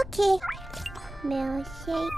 Okay. Milkshake.